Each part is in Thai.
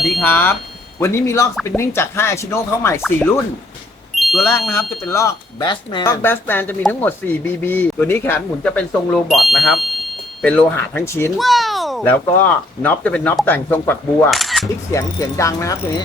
วัสดีครับ วันนี้มีลอกสปินนิ่งจากค่ายอาชิโนเข้าใหม่ 4 รุ่น ตัวแรกนะครับจะเป็นลอก Bassman ลอก Bassman จะมีทั้งหมด 4 BB ตัวนี้แขนหมุนจะเป็นทรงโรบอทนะครับ เป็นโลหะทั้งชิ้น แล้วก็น็อปจะเป็นน็อปแต่งทรงฝักบัวคลิกเสียงเสียงดังนะครับตัวนี้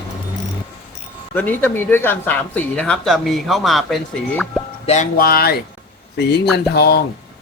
ตัวนี้จะมีด้วยกัน 3 สีนะครับ จะมีเข้ามาเป็นสีแดงวาย สีเงินทอง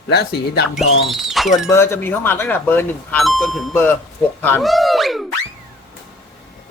และสีดำทอง ส่วนเบอร์จะมีเข้ามาตั้งแต่เบอร์ 1,000 จนถึงเบอร์ 6,000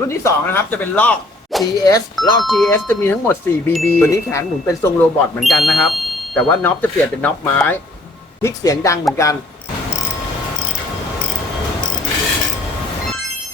รุ่นที่ 2 นะครับ จะเป็นลอก GS ลอก GS จะมีทั้งหมด 4 BB ตัวนี้แขนหมุนเป็นทรงโรบอทเหมือนกันนะครับ แต่ว่าน็อปจะเปลี่ยนเป็นน็อปไม้พลิกเสียงดังเหมือนกัน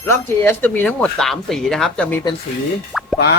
ลอก GS จะมีทั้งหมด 3 สีนะครับ จะมีเป็นสีฟ้า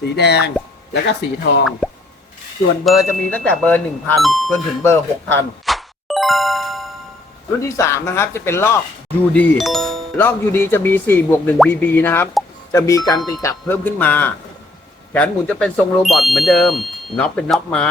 สีแดง แล้วก็สีทอง ส่วนเบอร์จะมีตั้งแต่เบอร์ 1,000 จนถึงเบอร์ 6,000 รุ่นที่ 3 นะครับ จะเป็นลอก UD ลอก UD จะมี 4 บวก1 BB นะครับ จะมีการตีกลับเพิ่มขึ้นมา แขนหมุนจะเป็นทรงโรบอทเหมือนเดิม น็อปเป็นน็อปไม้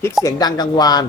คลิกเสียงดังกังวาน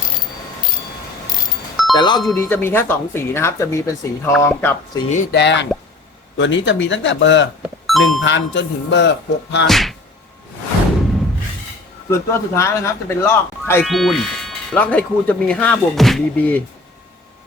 แต่ลอก UD จะมีแค่ 2 สีนะครับ จะมีเป็นสีทองกับสีแดง ตัวนี้จะมีตั้งแต่เบอร์ 1,000 จนถึงเบอร์ 6,000 ส่วนตัวสุดท้ายนะครับ จะเป็นลอกไทคูนลอกไทคูนจะมี 5 บวก1 BB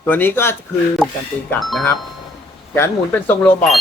ตัวนี้ก็คือการตีกลับนะครับ แขนหมุนเป็นทรงโรบอท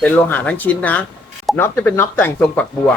เป็นโลหะทั้งชิ้นนะน็อปจะเป็นน็อปแต่งทรงฝักบัว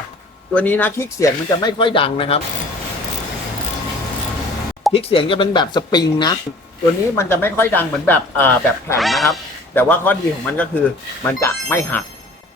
ตัวนี้นะคลิกเสียงมันจะไม่ค่อยดังนะครับคลิกเสียงจะเป็นแบบสปริงนะ ตัวนี้มันจะไม่ค่อยดังเหมือนแบบอ่าแบบแผ่นนะครับ แต่ว่าข้อดีของมันก็คือมันจะไม่หัก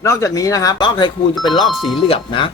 นอกจากนี้นะครับลอกไทคูจะเป็นลอกสีเหลือบนะ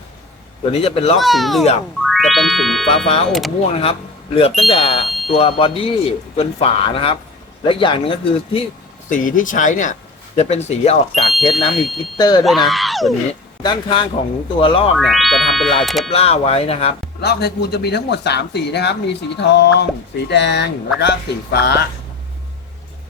ตัวนี้จะเป็นลอกสีเหลือบ จะเป็นสีฟ้าฟ้าๆอมม่วงนะครับ เหลือบตั้งแต่ตัวบอดี้จนฝานะครับ และอีกอย่างหนึ่งก็คือที่ สีที่ใช้เนี่ย จะเป็นสีออกจากเพชรนะมีกลิตเตอร์ด้วยนะ ตัวนี้ ด้านข้างของตัวลอกเนี่ยจะทำเป็นลายเคปล่าร์ไว้นะครับลอกไทคูนจะมีทั้งหมด 3 สีนะครับ มีสีทอง สีแดงแล้วก็สีฟ้า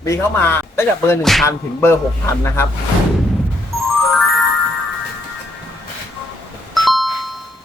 มีเข้ามาตั้งแต่เบอร์1,000ถึงเบอร์6,000นะครับ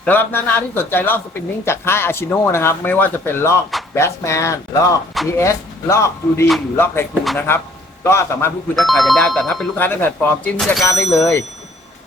สำหรับนานาที่สนใจลอกสปินนิ่งจากค่ายอาชิโนนะครับ ไม่ว่าจะเป็นลอก b a s s m a n ลอก ES ลอก UD หรือลอกไทคูนนะครับ ก็สามารถพูดคุยทักทายกันได้ แต่ถ้าเป็นลูกค้าในแพลตฟอร์มจิ้มพิจารณาได้เลย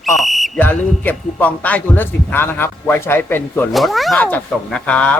อ๋ออย่าลืมเก็บคูปองใต้ตัวเลือกสินค้านะครับ ไว้ใช้เป็นส่วนลดค่าจัดส่งนะครับ